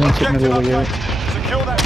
one took middle of you. Secure that.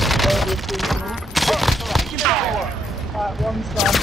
Right, one's gone.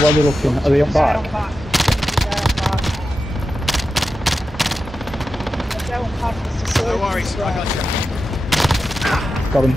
Are they looking? Are they Down back? back. Down back. Down back is the no worries, I got you. Got him.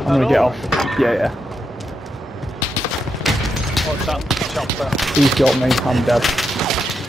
I'm gonna get off. Yeah, yeah. What's? Chopper. He's got me. I'm dead.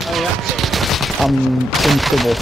Oh yeah. I'm in trouble.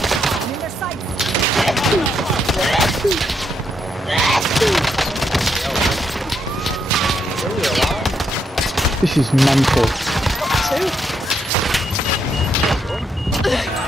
This is mental.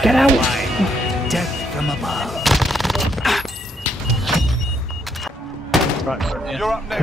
Get out!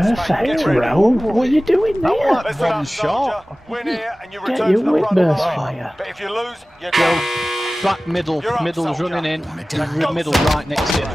Perfect, Get ready. Ro. What are you doing there? Listen One up, shot. Win here and you Get return your to the whip front of the burst line. fire. But if you lose, you're Go back middle. You're up, Middle's soldier. running in. do R- Middle right next to you.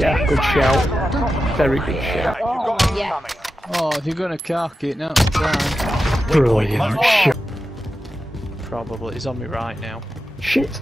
Yeah, good shout. Very good shout. You've got oh, it yeah. Oh, if you're gonna cark it, now it's time. Brilliant shot. Probably. He's on me right now. Shit.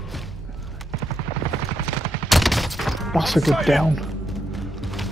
That's a good down.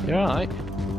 You alright?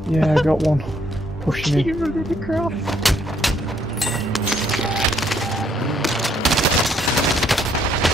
Yeah, I got one. Pushing in. running across.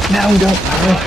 No, don't hurry.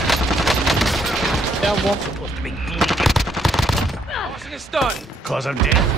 Down one. Cause of death.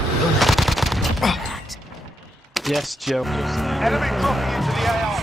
Yes, Joe. Enemy dropping into the AR.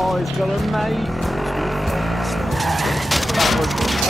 Oh, he's got a mate.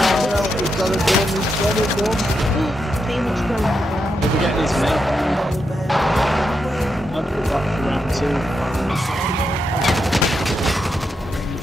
Oh, he's got a gun, he's got a gun. Did we get his mate? I'd put that for round two.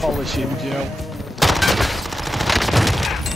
Polish him, Joe.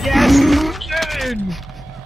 Yes!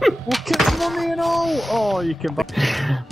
Look at the money and all! Oh, you can buy.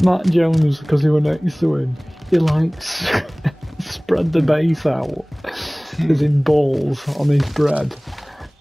Matt Jones, because he were next to him, he likes spread the base out, as in balls on his bread,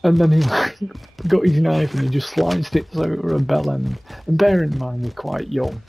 and then he like got his knife and he just sliced it over a bell end. And bear in mind we're quite young,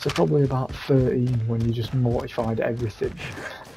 so probably about 13 when you just mortified everything.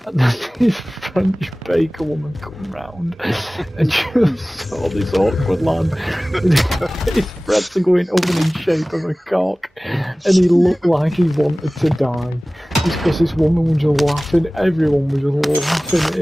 And then this French baker woman come round and just saw this awkward lad. His breads are going open in shape of a cock, and he looked like he wanted to die. It's because this woman was just laughing, everyone was just laughing at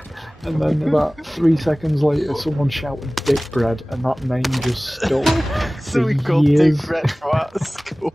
him. And then about three seconds later, someone shouted "Dick Bread," and that name just stuck. So we for got years. Dick Bread from out of school.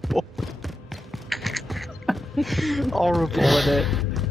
Horrible, isn't it?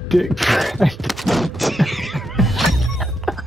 Dick Bread.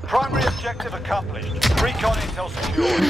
Primary objective accomplished. Recon intel secured.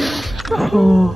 Oh,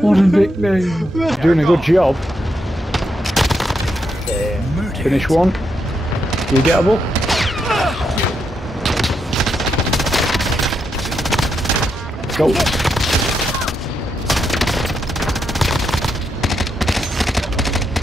what a nickname! Doing a good job. Finish one. You gettable? Go.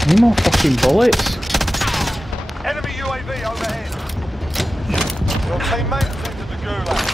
Any more fucking bullets? Enemy UAV overhead. Your teammate has entered the gulag.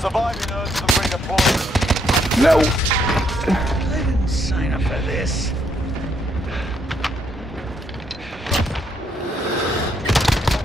Surviving earns them redeployment. No! I didn't sign up for this.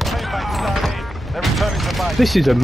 Teammates staying in. They're returning to base. This is a.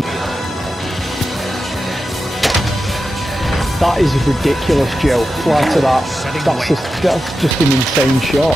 That is a ridiculous, Joe. Fly to that. That's just, that's just an insane shot.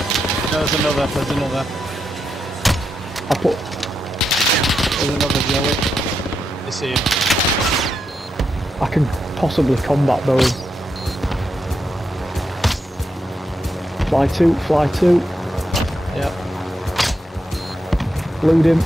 There's another, there's another. I put. There's another Joey. It's here. I can possibly combat those. Fly two, fly two. Yep. Glued him.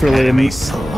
Brilliant. slaughtered.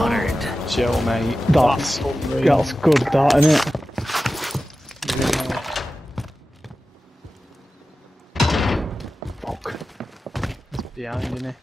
Joe, mate. That's, unreal. that's good, that, isn't it? Fuck. Behind, isn't he?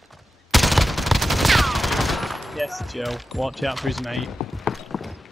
Yes, Joe. Watch out for his mate.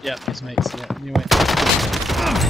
Yep, his mate's here. Knew it.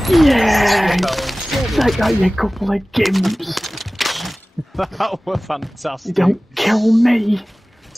Yeah! Take that, you couple of gimps! that were You fantastic. don't kill me!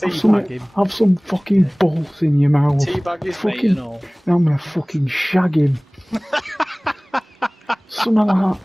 Have some, Teabag him. have some fucking balls in your mouth. Teabag his mate Fucking- and all. I'm gonna fucking shag him. Something like that.